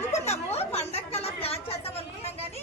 అనుకున్నాము. పండగ అలా ప్లాన్ చేద్దాం అనుకున్నాం కానీ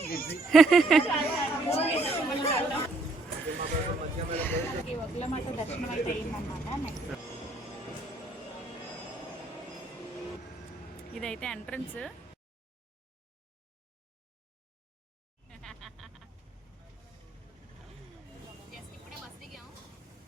దర్శనం అయితే అయిందన్నమాట నెక్స్ట్ ఇదైతే ఎంట్రన్స్ జస్ట్ ఇప్పుడే బస్ దిగాం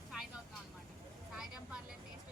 చాయ్ తాగుతాం అనమాట సాయిరాం పార్లర్ టేస్ట్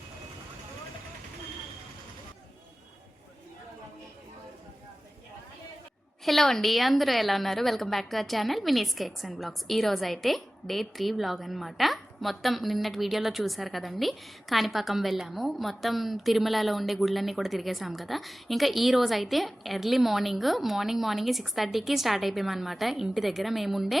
హలో అండి అందరూ ఎలా ఉన్నారు? Welcome back to our channel Vini's cakes and blogs. ఈ రోజు అయితే డే త్రీ బ్లాగ్ అనమాట మొత్తం నిన్నటి వీడియోలో చూసారు కదండి. కాణిపాకం వెళ్ళాము. మొత్తం తిరుమలలో ఉండే గుళ్ళన్నీ కూడా తిరిగేసాం కదా. ఇంకా ఈ రోజు అయితే early morning morning morning six థర్టీకి స్టార్ట్ అయిపోయామన్నమాట. ఇంటి దగ్గర మేము ఉండే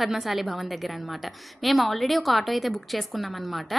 పద్మశాలి భవన్ దగ్గర అనమాట మేము ఆల్రెడీ ఒక ఆటో అయితే బుక్ చేసుకున్నాం అనమాట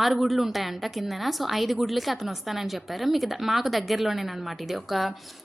ఆరు గుడ్లు ఉంటాయంట కిందన. సో ఐదు గుడ్లకి అతను వస్తానని చెప్పారు. మీకు మాకు దగ్గరలోనేనమాట ఇది. ఒక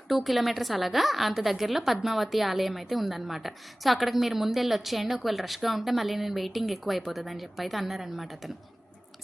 టూ కిలోమీటర్స్ అలాగా అంత దగ్గరలో పద్మావతి ఆలయం అయితే ఉందన్నమాట. సో అక్కడికి మీరు ముందెళ్ళి వచ్చేయండి. ఒకవేళ రష్గా ఉంటే మళ్ళీ నేను వెయిటింగ్ ఎక్కువ అయిపోతుంది అని చెప్పి అయితే అన్నారనమాట అతను.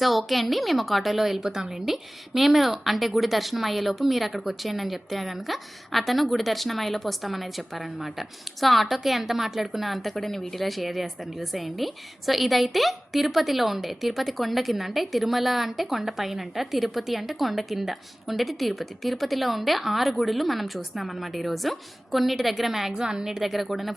సో ఓకే అండి మేము ఒక ఆటోలో వెళ్ళిపోతాంలేండి. మేము అంటే గుడి దర్శనం అయ్యేలోపు మీరు అక్కడికి వచ్చేయండి అని చెప్తే కనుక అతను గుడి దర్శనం అయ్యేలోపు వస్తామనేది చెప్పారనమాట సో ఆటోకి ఎంత మాట్లాడుకున్నా అంతా కూడా నేను వీడియోలో షేర్ చేస్తాను చూసేయండి. సో ఇదైతే తిరుపతిలో ఉండే తిరుపతి కొండ కింద అంటే తిరుమల అంటే కొండ పైన అంట తిరుపతి అంటే కొండ కింద ఉండేది తిరుపతి. తిరుపతిలో ఉండే ఆరు గుడులు మనం చూస్తున్నాం అనమాట ఈరోజు. కొన్నిటి దగ్గర మ్యాక్సిమం అన్నిటి దగ్గర కూడా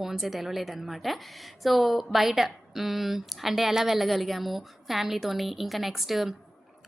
ఫోన్స్ అయితే తెలవలేదన్నమాట. సో బయట అంటే ఎలా వెళ్ళగలిగాము ఫ్యామిలీతోని. ఇంకా నెక్స్ట్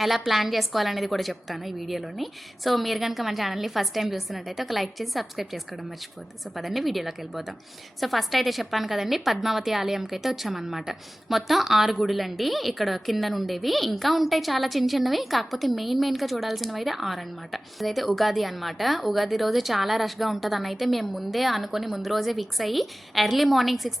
ఎలా ప్లాన్ చేసుకోవాలనేది కూడా చెప్తాను ఈ వీడియోలోని. సో మీరు కనుక మన ఛానల్ని ఫస్ట్ టైం చూస్తున్నట్టయితే ఒక లైక్ చేసి సబ్స్క్రైబ్ చేసుకోవడం మర్చిపోద్దు సో పదండి వీడియోలోకి వెళ్ళిపోదాం. సో ఫస్ట్ అయితే చెప్పాను కదండి పద్మావతి ఆలయంకి అయితే వచ్చామన్నమాట. మొత్తం ఆరు గుడులండి ఇక్కడ కింద ఉండేవి ఇంకా ఉంటాయి చాలా చిన్న చిన్నవి కాకపోతే మెయిన్ మెయిన్గా చూడాల్సినవి అయితే ఆరు అనమాట అదైతే ఉగాది అనమాట ఉగాది రోజు చాలా రష్గా ఉంటుంది అని అయితే మేము ముందే అనుకొని ముందు రోజే ఫిక్స్ అయ్యి ఎర్లీ మార్నింగ్ సిక్స్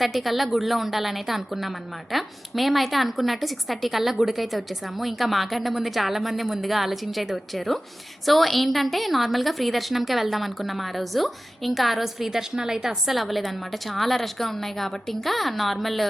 థర్టీ కల్లా గుడిలో ఉండాలని అయితే అనుకున్నాం అనమాట మేమైతే అనుకున్నట్టు సిక్స్ థర్టీ కల్లా గుడికైతే వచ్చేసాము. ఇంకా మాకంటే ముందు చాలామంది ముందుగా ఆలోచించి అయితే వచ్చారు. సో ఏంటంటే నార్మల్గా ఫ్రీ దర్శనంకే వెళ్దాం అనుకున్నాం ఆ రోజు. ఇంకా ఆ రోజు ఫ్రీ దర్శనాలు అయితే అస్సలు అవ్వలేదన్నమాట. చాలా రష్గా ఉన్నాయి కాబట్టి ఇంకా నార్మల్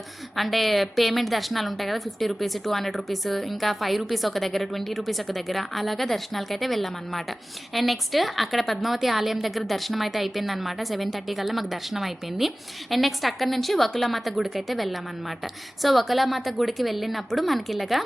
అంటే పేమెంట్ దర్శనాలు ఉంటాయి కదా fifty rupees two hundred rupees ఇంకా ఫైవ్ రూపీస్ ఒక దగ్గర ట్వంటీ రూపీస్ ఒక దగ్గర అలాగా దర్శనాలకి అయితే వెళ్ళామన్నమాట. అండ్ నెక్స్ట్ అక్కడ పద్మావతి ఆలయం దగ్గర దర్శనం అయితే అయిపోయింది అనమాట సెవెన్ థర్టీ కల్లా మాకు దర్శనం అయిపోయింది. అండ్ నెక్స్ట్ అక్కడ నుంచి వకులమాత గుడికి అయితే వెళ్ళామన్నమాట. సో వకులమాత గుడికి వెళ్ళినప్పుడు మనకి ఇలాగా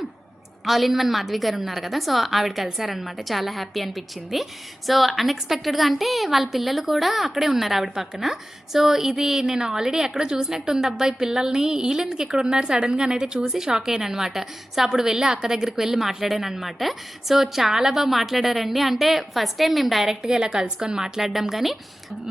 ఆల్ ఇన్ వన్ మాధవి గారు ఉన్నారు కదా సో ఆవిడ కలిసారనమాట చాలా హ్యాపీ అనిపించింది. సో అన్ఎక్స్పెక్టెడ్గా అంటే వాళ్ళ పిల్లలు కూడా అక్కడే ఉన్నారు ఆవిడ పక్కన. సో ఇది నేను ఆల్రెడీ ఎక్కడో చూసినట్టు ఉంది అబ్బాయి పిల్లల్ని. వీళ్ళెందుకు ఇక్కడ ఉన్నారు సడన్గా అనేది చూసి షాక్ అయ్యాను అనమాట సో అప్పుడు వెళ్ళి అక్క దగ్గరికి వెళ్ళి మాట్లాడాను అనమాట సో చాలా బాగా మాట్లాడారండి. అంటే ఫస్ట్ టైం మేము డైరెక్ట్గా ఇలా కలుసుకొని మాట్లాడడం కానీ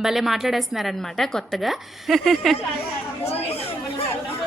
భలే మాట్లాడేస్తున్నారనమాట కొత్తగా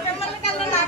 మిమ్మల్ని కల్లా నాకు కూడా చాలా హ్యాపీ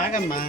ఆగమ్మా.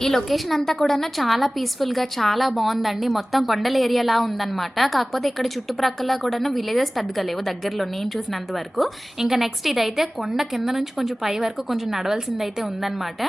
ఈ లొకేషన్ అంతా కూడా చాలా పీస్ఫుల్గా చాలా బాగుందండి. మొత్తం కొండల ఏరియాలా ఉందన్నమాట. కాకపోతే ఇక్కడ చుట్టుప్రక్కల కూడా విలేజెస్ పెద్దగా లేవు దగ్గరలో నేను చూసినంత వరకు. ఇంకా నెక్స్ట్ ఇదైతే కొండ కింద నుంచి కొంచెం పై వరకు కొంచెం నడవలసింది అయితే ఉందన్నమాట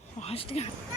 ఆ,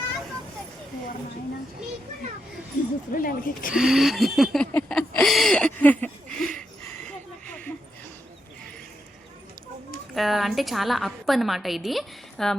అంటే చాలా అప్ అనమాట ఇది.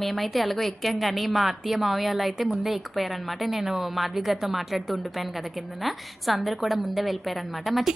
మేమైతే ఎలాగో ఎక్కాం కానీ మా అత్తయ్య మావయ్యలు అయితే ముందే ఎక్కిపోయారనమాట నేను మాధవి గారితో మాట్లాడుతూ ఉండిపోయాను కదా కిందన. సో అందరు కూడా ముందే వెళ్ళిపోయారనమాట మరి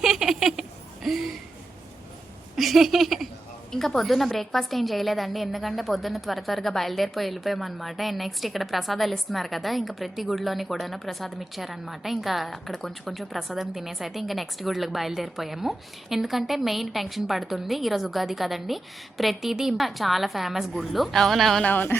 ఇంకా పొద్దున్న బ్రేక్ఫాస్ట్ ఏం చేయలేదండి. ఎందుకంటే పొద్దున్న త్వర త్వరగా బయలుదేరిపోయి వెళ్ళిపోయామన్నమాట. అండ్ నెక్స్ట్ ఇక్కడ ప్రసాదాలు ఇస్తున్నారు కదా. ఇంకా ప్రతి గుడిలోని కూడా ప్రసాదం ఇచ్చారనమాట ఇంకా అక్కడ కొంచెం కొంచెం ప్రసాదం తినేసి అయితే ఇంకా నెక్స్ట్ గుడిలోకి బయలుదేరిపోయాము. ఎందుకంటే మెయిన్ టెన్షన్ పడుతుంది. ఈరోజు ఉగాది కదండి. ప్రతిదీ చాలా ఫేమస్ గుళ్ళు. అవునవునవును.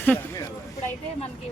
ఇప్పుడైతే మనకి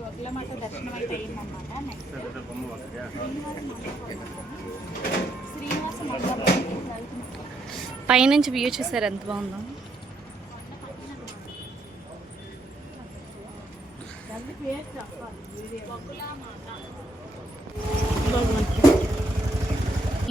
దర్శనం అయితే అయిందన్నమాట. నెక్స్ట్ శ్రీనివాస పైనుంచి వ్యూ చూసారు ఎంత బాగుందో.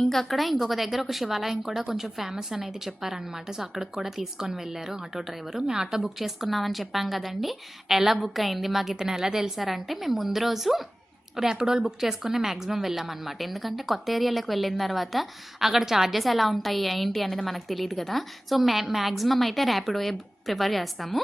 ఇంకక్కడ అక్కడ ఇంకొక దగ్గర ఒక శివాలయం కూడా కొంచెం ఫేమస్ అనేది చెప్పారనమాట సో అక్కడికి కూడా తీసుకొని వెళ్ళారు ఆటో డ్రైవర్. మేము ఆటో బుక్ చేసుకున్నామని చెప్పాం కదండి. ఎలా బుక్ అయింది మాకు ఇతను ఎలా తెలిసారంటే మేము ముందు రోజు ర్యాపిడోలు బుక్ చేసుకుని మ్యాక్సిమం వెళ్ళామన్నమాట. ఎందుకంటే కొత్త ఏరియాలోకి వెళ్ళిన తర్వాత అక్కడ ఛార్జెస్ ఎలా ఉంటాయి ఏంటి అనేది మనకు తెలియదు కదా. సో మ్యా మ్యాక్సిమం అయితే ర్యాపిడోయే ప్రిఫర్ చేస్తాము.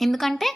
ఎందుకంటే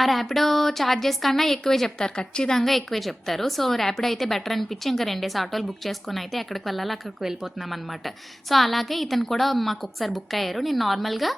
ఆ ర్యాపిడో ఛార్జెస్ కన్నా ఎక్కువే చెప్తారు ఖచ్చితంగా ఎక్కువే చెప్తారు. సో ర్యాపిడో అయితే బెటర్ అనిపించి ఇంకా రెండేసి ఆటోలు బుక్ చేసుకొని అయితే ఎక్కడికి వెళ్ళాలో అక్కడికి వెళ్ళిపోతున్నాం అనమాట సో అలాగే ఇతను కూడా మాకు ఒకసారి బుక్ అయ్యారు. నేను నార్మల్గా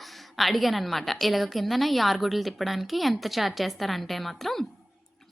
అడిగాను అనమాట ఇలాగ కిందన ఈ ఆరు గుడ్లు తిప్పడానికి ఎంత ఛార్జ్ చేస్తారంటే మాత్రం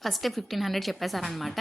ఫస్ట్ ఫిఫ్టీన్ హండ్రెడ్ చెప్పేశారనమాట.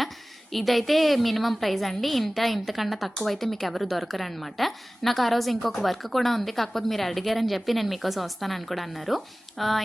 ఇదైతే మినిమం ప్రైస్ అండి. ఇంత ఇంతకన్నా తక్కువ అయితే మీకు ఎవరు దొరకరనమాట. నాకు ఆ రోజు ఇంకొక వర్క్ కూడా ఉంది. కాకపోతే మీరు అడిగారని చెప్పి నేను మీకోసం వస్తానని కూడా అన్నారు.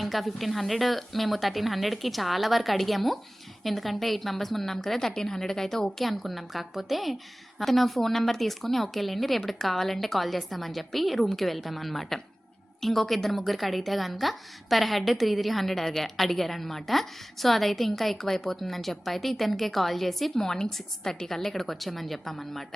ఇంకా ఫిఫ్టీన్ హండ్రెడ్ మేము థర్టీన్ హండ్రెడ్కి చాలా వరకు అడిగాము. ఎందుకంటే ఎయిట్ మెంబర్స్ ఉన్నాం కదా థర్టీన్ హండ్రెడ్కి అయితే ఓకే అనుకున్నాం. కాకపోతే అతను ఫోన్ నెంబర్ తీసుకుని ఓకేలేండి రేపటికి కావాలంటే కాల్ చేస్తామని చెప్పి రూమ్కి వెళ్ళిపోయామన్నమాట ఇంకొక ఇద్దరు ముగ్గురికి అడిగితే కనుక per head three three hundred అడిగా అడిగారనమాట సో అదైతే ఇంకా ఎక్కువైపోతుందని చెప్పి అయితే ఇతనికే కాల్ చేసి మార్నింగ్ సిక్స్ థర్టీ కల్లా ఇక్కడికి వచ్చామని చెప్పామన్నమాట.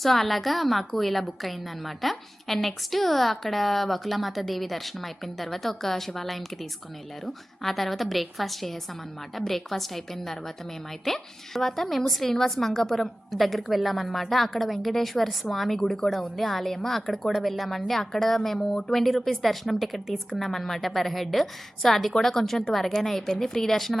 సో అలాగా మాకు ఇలా బుక్ అయిందనమాట అండ్ నెక్స్ట్ అక్కడ వకులమాత దేవి దర్శనం అయిపోయిన తర్వాత ఒక శివాలయంకి తీసుకుని వెళ్ళారు. ఆ తర్వాత బ్రేక్ఫాస్ట్ చేసేసామన్నమాట. బ్రేక్ఫాస్ట్ అయిపోయిన తర్వాత మేమైతే తర్వాత మేము శ్రీనివాస్ మంగాపురం దగ్గరికి వెళ్ళామన్నమాట. అక్కడ వెంకటేశ్వర స్వామి గుడి కూడా ఉంది ఆలయం అక్కడ కూడా వెళ్ళామండి. అక్కడ మేము ట్వంటీ రూపీస్ దర్శనం టికెట్ తీసుకున్నాం అనమాట పర్ హెడ్. సో అది కూడా కొంచెం త్వరగానే అయిపోయింది. ఫ్రీ దర్శనం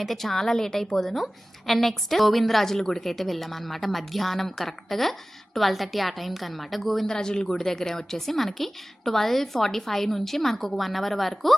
అయితే చాలా లేట్ అయిపోదును. అండ్ నెక్స్ట్ గోవిందరాజుల గుడికి అయితే వెళ్ళామన్నమాట మధ్యాహ్నం కరెక్ట్గా ట్వెల్వ్ థర్టీ ఆ టైంకి అనమాట గోవిందరాజుల గుడి దగ్గర వచ్చేసి మనకి ట్వెల్వ్ ఫార్టీ ఫైవ్ నుంచి మనకు ఒక వన్ అవర్ వరకు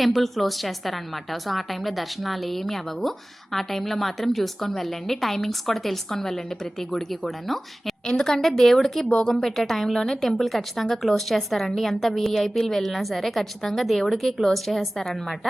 టెంపుల్ క్లోజ్ చేస్తారనమాట సో ఆ టైంలో దర్శనాలు ఏమీ అవ్వవు. ఆ టైంలో మాత్రం చూసుకొని వెళ్ళండి. టైమింగ్స్ కూడా తెలుసుకొని వెళ్ళండి ప్రతి గుడికి కూడాను. ఎందుకంటే దేవుడికి భోగం పెట్టే టైంలోనే టెంపుల్ ఖచ్చితంగా క్లోజ్ చేస్తారండి. ఎంత వీఐపీలు వెళ్ళినా సరే ఖచ్చితంగా దేవుడికి క్లోజ్ చేసేస్తారనమాట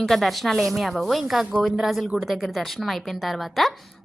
ఇంకా దర్శనాలు ఏమీ అవ్వవు. ఇంకా గోవిందరాజుల గుడి దగ్గర దర్శనం అయిపోయిన తర్వాత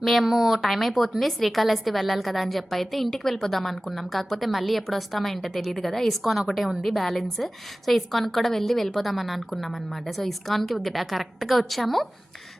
మేము టైం అయిపోతుంది. శ్రీకాళహస్తి వెళ్ళాలి కదా అని చెప్పి అయితే ఇంటికి వెళ్ళిపోదాం అనుకున్నాం. కాకపోతే మళ్ళీ ఎప్పుడు వస్తామో ఏంటో తెలియదు కదా. ఇస్కాన్ ఒకటే ఉంది బ్యాలెన్స్. సో ఇస్కాన్కి కూడా వెళ్ళి వెళ్ళిపోదామని అనుకున్నాం అనమాట సో ఇస్కాన్కి కరెక్ట్గా వచ్చాము.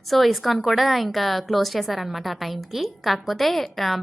సో ఇస్కాన్ కూడా ఇంకా క్లోజ్ చేశారనమాట ఆ టైంకి. కాకపోతే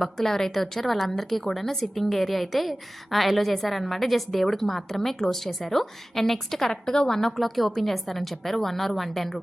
భక్తులు ఎవరైతే వచ్చారో వాళ్ళందరూ అందరికీ కూడా సిట్టింగ్ ఏరియా అయితే ఎలో చేశారనమాట జస్ట్ దేవుడికి మాత్రమే క్లోజ్ చేశారు. అండ్ నెక్స్ట్ కరెక్ట్గా వన్ ఓ క్లాక్కి ఓపెన్ చేస్తారని చెప్పారు. వన్ ఆర్ వన్ టెన్ రూ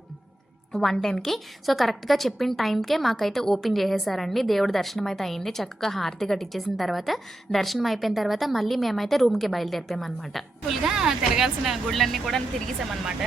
వన్ టెన్కి సో కరెక్ట్గా చెప్పిన టైంకే మాకైతే ఓపెన్ చేసేసారండి. దేవుడి దర్శనం అయితే అయింది. చక్కగా హారతి కట్టించేసిన తర్వాత దర్శనం అయిపోయిన తర్వాత మళ్ళీ మేమైతే రూమ్కి బయలుదేరిపోయామన్నమాట. ఫుల్గా తిరగాల్సిన గుళ్ళన్నీ కూడా తిరిగేసామన్నమాట.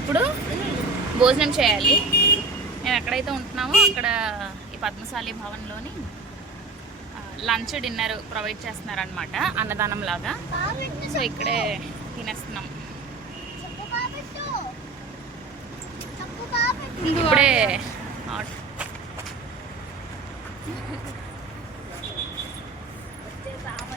ఇప్పుడు భోజనం చేయాలి. మేము ఎక్కడైతే ఉంటున్నామో అక్కడ ఈ పద్మశాలి భవన్లోని లంచ్ డిన్నర్ ప్రొవైడ్ చేస్తున్నారనమాట అన్నదానం లాగా సో ఇక్కడే తినేస్తున్నాం. ఇప్పుడే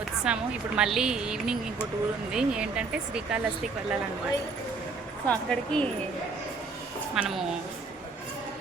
వచ్చాము. ఇప్పుడు మళ్ళీ ఈవినింగ్ ఇంకో టూర్ ఉంది. ఏంటంటే శ్రీకాళహస్తికి వెళ్ళాలన్నమాట. సో అక్కడికి మనము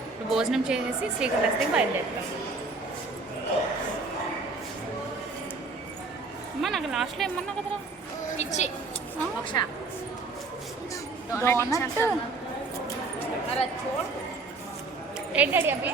ఇప్పుడు భోజనం చేసేసి శ్రీకాళహస్తికి బయలుదేరుతాం. అమ్మా నాకు లాస్ట్లో ఏమన్నా కదరా? ఇచ్చి. మోక్ష డోనట్ ఏంటడి అవి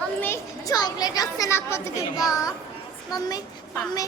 మమ్మీ చాక్లెట్ వస్తే నాకు కొద్దిగా మమ్మీ మమ్మీ.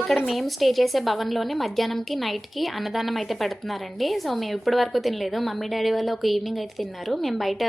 ఇక్కడ మేము స్టే చేసే భవన్లోనే మధ్యాహ్నంకి నైట్కి అన్నదానం అయితే పెడుతున్నారండి. సో మేము ఇప్పటి వరకు తినలేదు. మమ్మీ డాడీ వాళ్ళు ఒక ఈవినింగ్ అయితే తిన్నారు. మేము బయట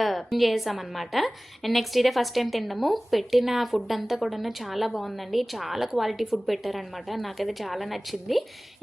చేసామన్నమాట. అండ్ నెక్స్ట్ ఇదే ఫస్ట్ టైం తినడము. పెట్టిన ఫుడ్ అంతా కూడా చాలా బాగుందండి. చాలా క్వాలిటీ ఫుడ్ పెట్టారనమాట నాకైతే చాలా నచ్చింది.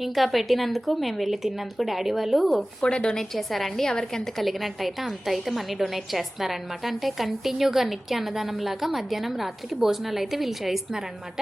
ఇంకా పెట్టినందుకు మేము వెళ్ళి తిన్నందుకు డాడీ వాళ్ళు కూడా డొనేట్ చేశారండి. ఎవరికి ఎంత కలిగినట్టు అయితే అంత అయితే మనీ డొనేట్ చేస్తున్నారనమాట అంటే కంటిన్యూగా నిత్య అన్నదానం లాగా మధ్యాహ్నం రాత్రికి భోజనాలు అయితే వీళ్ళు చేయిస్తున్నారనమాట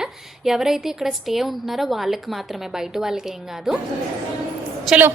ఎవరైతే ఇక్కడ స్టే ఉంటున్నారో వాళ్ళకి మాత్రమే బయట వాళ్ళకి ఏం కాదు. చలో.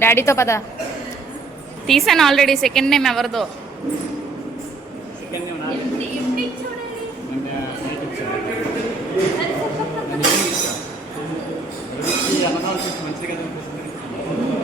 డాడీతో పద. తీసాను ఆల్రెడీ సెకండ్ నేమ్ ఎవరిదో.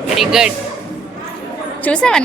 వెరీ గుడ్ చూసావా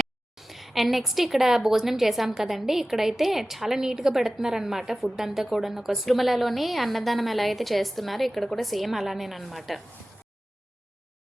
అండ్ నెక్స్ట్ ఇక్కడ భోజనం చేసాం కదండి. ఇక్కడైతే చాలా నీట్గా పెడుతున్నారనమాట ఫుడ్ అంతా కూడా ఒక తిరుమలలోనే అన్నదానం ఎలా అయితే చేస్తున్నారో ఇక్కడ కూడా సేమ్ అలానేనమాట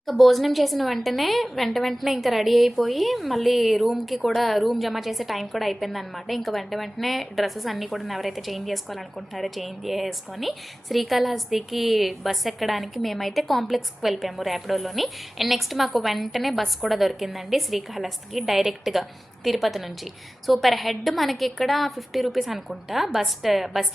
ఇంకా భోజనం చేసిన వెంటనే వెంట వెంటనే ఇంకా రెడీ అయిపోయి మళ్ళీ రూమ్కి కూడా రూమ్ జమ చేసే టైం కూడా అయిపోయింది అనమాట ఇంకా వెంట వెంటనే డ్రెస్సెస్ అన్నీ కూడా ఎవరైతే చేంజ్ చేసుకోవాలనుకుంటున్నారో చేంజ్ చేసుకొని శ్రీకాళహస్తికి బస్ ఎక్కడానికి మేమైతే కాంప్లెక్స్కి వెళ్ళిపోయాము ర్యాపిడోలోని. అండ్ నెక్స్ట్ మాకు వెంటనే బస్ కూడా దొరికిందండి శ్రీకాళహస్తికి డైరెక్ట్గా. తిరుపతి నుంచి. సో పర్ హెడ్ మనకి ఇక్కడ ఫిఫ్టీ రూపీస్ అనుకుంటా. Bus bus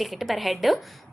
ticket per head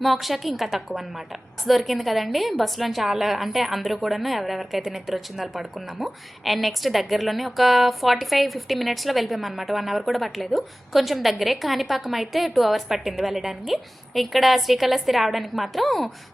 మోక్షకి ఇంకా తక్కువ అనమాట బస్ దొరికింది కదండి. బస్సులో చాలా అంటే అందరూ కూడాను ఎవరెవరికైతే నిద్ర వచ్చిందో వాళ్ళు పడుకున్నాము. అండ్ నెక్స్ట్ దగ్గరలోనే ఒక ఫార్టీ ఫైవ్ ఫిఫ్టీ మినిట్స్లో వెళ్ళిపోయాం అనమాట వన్ అవర్ కూడా పట్టలేదు. కొంచెం దగ్గరే. కాణిపాకం అయితే టూ అవర్స్ పట్టింది వెళ్ళడానికి. ఇక్కడ శ్రీకాళహస్తి రావడానికి మాత్రం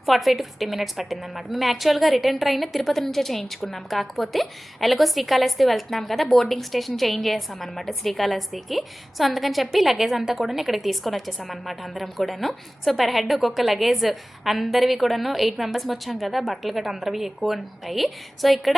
forty five to fifty minutes పట్టింది అనమాట మేము యాక్చువల్గా రిటర్న్ ట్రైన్ తిరుపతి నుంచే చేయించుకున్నాం కాకపోతే ఎలాగో శ్రీకాళహస్తి వెళ్తున్నాం కదా బోర్డింగ్ స్టేషన్ చేంజ్ చేసాం అనమాట శ్రీకాళహస్తికి. సో అందుకని చెప్పి లగేజ్ అంతా కూడా ఇక్కడికి తీసుకొని వచ్చేసాం అనమాట అందరం కూడాను. సో పర్ హెడ్ ఒక్కొక్క లగేజ్ అందరివి కూడాను ఎయిట్ మెంబర్స్ వచ్చాం కదా బట్టలు గట్రా అందరివి ఎక్కువ ఉంటాయి. సో ఇక్కడ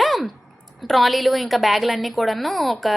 ట్రాలీలు ఇంకా బ్యాగులు అన్నీ కూడాను ఒక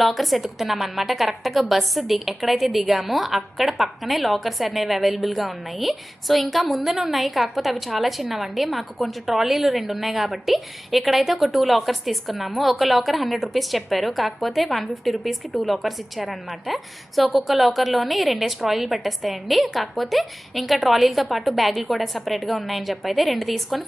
లాకర్స్ ఎతుకుతున్నాం అనమాట కరెక్ట్గా బస్సు ది ఎక్కడైతే దిగామో అక్కడ పక్కనే లాకర్స్ అనేవి అవైలబుల్గా ఉన్నాయి. సో ఇంకా ముందున ఉన్నాయి కాకపోతే అవి చాలా చిన్నవండి. మాకు కొంచెం ట్రాలీలు రెండు ఉన్నాయి కాబట్టి ఇక్కడైతే ఒక టూ లాకర్స్ తీసుకున్నాము ఒక లాకర్ హండ్రెడ్ రూపీస్ చెప్పారు. కాకపోతే వన్ ఫిఫ్టీ రూపీస్కి టూ లాకర్స్ ఇచ్చారనమాట సో ఒక్కొక్క లాకర్లోని రెండేసి ట్రాలీలు పెట్టేస్తాయండి. కాకపోతే ఇంకా ట్రాలీలతో పాటు బ్యాగులు కూడా సపరేట్గా ఉన్నాయని చెప్పి అయితే రెండు తీసుకొని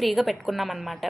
ఫ్రీగా పెట్టుకున్నాం అనమాట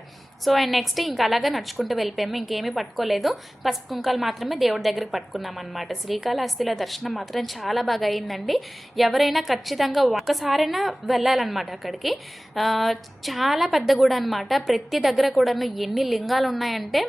సో అండ్ నెక్స్ట్ ఇంకా అలాగా నడుచుకుంటూ వెళ్ళిపోయాము. ఇంకేమీ పట్టుకోలేదు. పసుపు కుంకాలు మాత్రమే దేవుడి దగ్గరికి పట్టుకున్నాం అనమాట శ్రీకాళహస్తిలో దర్శనం మాత్రం చాలా బాగా అయిందండి. ఎవరైనా ఖచ్చితంగా ఒక్కసారైనా వెళ్ళాలన్నమాట అక్కడికి. చాలా పెద్ద గుడి అనమాట ప్రతి దగ్గర కూడాను ఎన్ని లింగాలు ఉన్నాయంటే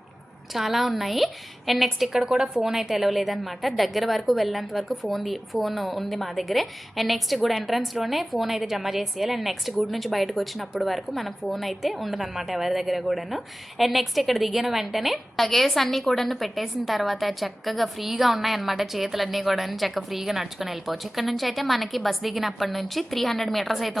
చాలా ఉన్నాయి. అండ్ నెక్స్ట్ ఇక్కడ కూడా ఫోన్ అయితే లేదనమాట దగ్గర వరకు వెళ్ళేంత వరకు ఫోన్ ది- ఫోన్ ఉంది మా దగ్గరే. అండ్ నెక్స్ట్ గుడ్ ఎంట్రన్స్లోనే ఫోన్ అయితే జమ చేసేయాలి. అండ్ నెక్స్ట్ గుడ్ నుంచి బయటకు వచ్చినప్పుడు వరకు మన ఫోన్ అయితే ఉండదన్నమాట ఎవరి దగ్గర కూడాను. అండ్ నెక్స్ట్ ఇక్కడ దిగిన వెంటనే లగేజ్ అన్నీ కూడాను పెట్టేసిన తర్వాత చక్కగా ఫ్రీగా ఉన్నాయన్నమాట చేతులన్నీ కూడా చక్కగా ఫ్రీగా నడుచుకొని వెళ్ళిపోవచ్చు. ఇక్కడ నుంచి అయితే మనకి బస్ దిగినప్పటి నుంచి త్రీ హండ్రెడ్ మీటర్స్ అయితే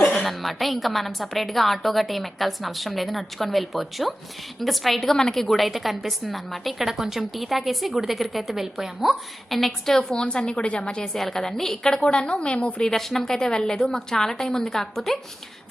ఉంటుందన్నమాట. ఇంకా మనం సపరేట్గా ఆటో గట్ట ఏం ఎక్కాల్సిన అవసరం లేదు. నడుచుకొని వెళ్ళిపోవచ్చు. ఇంకా స్ట్రైట్గా మనకి గుడ్ అయితే కనిపిస్తుంది అనమాట ఇక్కడ కొంచెం టీ తాగేసి గుడి దగ్గరికి అయితే వెళ్ళిపోయాము. అండ్ నెక్స్ట్ ఫోన్స్ అన్ని కూడా జమ చేసేయాలి కదండి. ఇక్కడ కూడాను మేము ఫ్రీ దర్శనంకి అయితే వెళ్ళలేదు. మాకు చాలా టైం ఉంది కాకపోతే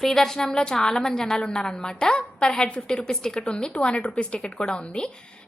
ఫ్రీ దర్శనంలో చాలా మంది జనాలు ఉన్నారనమాట per head fifty rupees ticket ఉంది. టూ హండ్రెడ్ రూపీస్ టికెట్ కూడా ఉంది.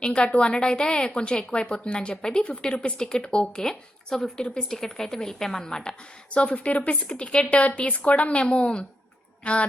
ఇంకా టూ హండ్రెడ్ అయితే కొంచెం ఎక్కువ అయిపోతుందని చెప్పేది. Fifty rupees ticket okay. So fifty rupees టికెట్కి అయితే వెళ్ళిపోయామన్నమాట సో ఫిఫ్టీ రూపీస్కి టికెట్ తీసుకోవడం మేము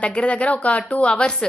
దగ్గర దగ్గర ఒక టూ అవర్స్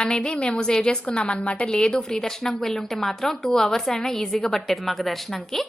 అనేది మేము సేవ్ చేసుకున్నాం అనమాట లేదు ఫ్రీ దర్శనంకి వెళ్ళుంటే మాత్రం టూ అవర్స్ అయినా ఈజీగా పట్టేది మాకు దర్శనంకి.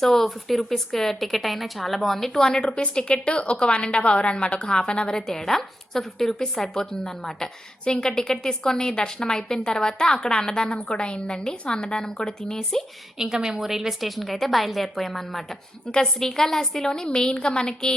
సో ఫిఫ్టీ రూపీస్ టికెట్ అయినా చాలా బాగుంది. టూ హండ్రెడ్ రూపీస్ టికెట్ ఒక వన్ అండ్ హాఫ్ అవర్ అనమాట ఒక హాఫ్ అన్ అవరే తేడా. సో ఫిఫ్టీ రూపీస్ సరిపోతుంది అనమాట సో ఇంకా టికెట్ తీసుకొని దర్శనం అయిపోయిన తర్వాత అక్కడ అన్నదానం కూడా అయిందండి. సో అన్నదానం కూడా తినేసి ఇంకా మేము రైల్వే స్టేషన్కి అయితే బయలుదేరిపోయాం అనమాట ఇంకా శ్రీకాళహస్తిలోని మెయిన్గా మనకి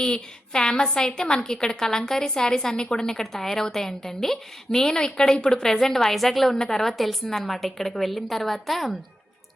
ఫేమస్ అయితే మనకి ఇక్కడ కలంకారీ శారీస్ అన్నీ కూడా ఇక్కడ తయారవుతాయంటండి. నేను ఇక్కడ ఇప్పుడు ప్రజెంట్ వైజాగ్లో ఉన్న తర్వాత తెలిసిందనమాట. ఇక్కడికి వెళ్ళిన తర్వాత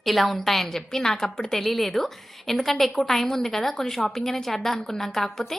ఇలా ఉంటాయని చెప్పి. నాకు అప్పుడు తెలియలేదు. ఎందుకంటే ఎక్కువ టైం ఉంది కదా కొంచెం షాపింగ్ అనే చేద్దాం అనుకున్నాం. కాకపోతే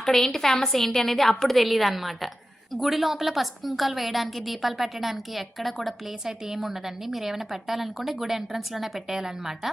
అక్కడ ఏంటి ఫేమస్ ఏంటి అనేది అప్పుడు తెలియదు అనమాట గుడి లోపల పసుపు కుంకాలు వేయడానికి దీపాలు పెట్టడానికి ఎక్కడ కూడా ప్లేస్ అయితే ఏమి ఉండదండి మీరు ఏమైనా పెట్టాలనుకుంటే గుడి ఎంట్రన్స్లోనే పెట్టేయాలన్నమాట.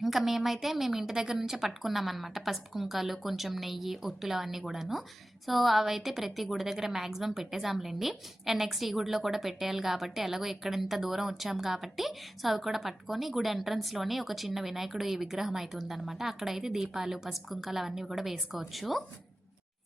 ఇంకా మేమైతే మేము ఇంటి దగ్గర నుంచే పట్టుకున్నాం అనమాట పసుపు కుంకాలు కొంచెం నెయ్యి ఒత్తులు అవన్నీ కూడాను. సో అవైతే ప్రతి గుడి దగ్గర మ్యాక్సిమం పెట్టేసాంలేండి అండ్ నెక్స్ట్ ఈ గుడిలో కూడా పెట్టేయాలి కాబట్టి ఎలాగో ఇక్కడ ఇంత దూరం వచ్చాం కాబట్టి సో అవి కూడా పట్టుకొని గుడి ఎంట్రన్స్లోనే ఒక చిన్న వినాయకుడు ఈ విగ్రహం అయితే ఉందన్నమాట. అక్కడైతే దీపాలు పసుపు కుంకాలు అవన్నీ కూడా వేసుకోవచ్చు.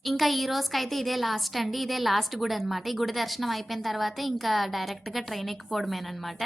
ఇంకా ఈ రోజుకైతే ఇదే లాస్ట్ అండి. ఇదే లాస్ట్ గుడి అనమాట ఈ గుడి దర్శనం అయిపోయిన తర్వాత ఇంకా డైరెక్ట్గా ట్రైన్ ఎక్కిపోవడమేనమాట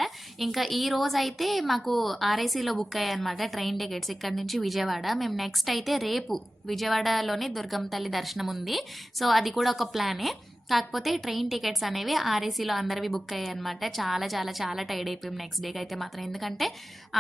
ఇంకా ఈ రోజు అయితే మాకు ఆర్ఐసీలో బుక్ అయ్యాయన్నమాట ట్రైన్ టికెట్స్ ఇక్కడ నుంచి విజయవాడ. మేము నెక్స్ట్ అయితే రేపు విజయవాడలోనే దుర్గమ్మ తల్లి దర్శనం ఉంది సో అది కూడా ఒక ప్లానే కాకపోతే ట్రైన్ టికెట్స్ అనేవి ఆర్ఏసీలో అందరివి బుక్ అయ్యాయి అనమాట చాలా చాలా చాలా టైర్డ్ అయిపోయాం నెక్స్ట్ డేకి అయితే మాత్రం. ఎందుకంటే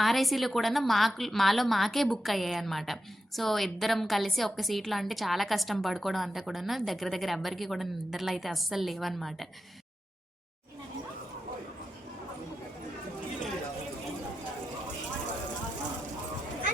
ఆర్ఏసీలో కూడా మాకు మాలో మాకే బుక్ అయ్యాయి అనమాట సో ఇద్దరం కలిసి ఒక్క సీట్లో అంటే చాలా కష్టం పడుకోవడం అంతా కూడా దగ్గర దగ్గర ఎవ్వరికి కూడా నిద్రలు అయితే అస్సలు లేవన్నమాట.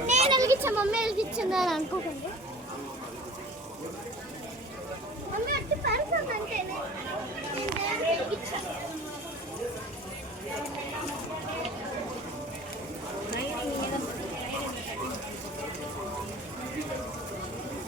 నేను వెలిగించా మమ్మీ అనుకోకండి మమ్మీ వచ్చి పడుతుంది అంటే నేను దేవుడికి వెలిగించాను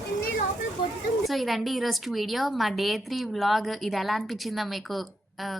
ఇన్ని లోపల పొట్టుంది సో ఇదండి ఈరోజు వీడియో. మా డే త్రీ వ్లాగ్ ఇది ఎలా అనిపించిందో మీకు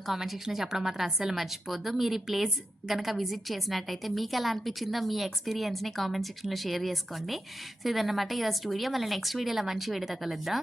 కామెంట్ సెక్షన్లో చెప్పడం మాత్రం అస్సలు మర్చిపోద్దు. మీరు ఈ ప్లేస్ కనుక విజిట్ చేసినట్టయితే మీకు ఎలా అనిపించిందో మీ ఎక్స్పీరియన్స్ని కామెంట్ సెక్షన్లో షేర్ చేసుకోండి. సో ఇదన్నమాట ఈరోజు వీడియో. మళ్ళీ నెక్స్ట్ వీడియోలో మంచి వీడియోతో కలుద్దాం.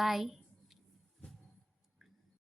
బాయ్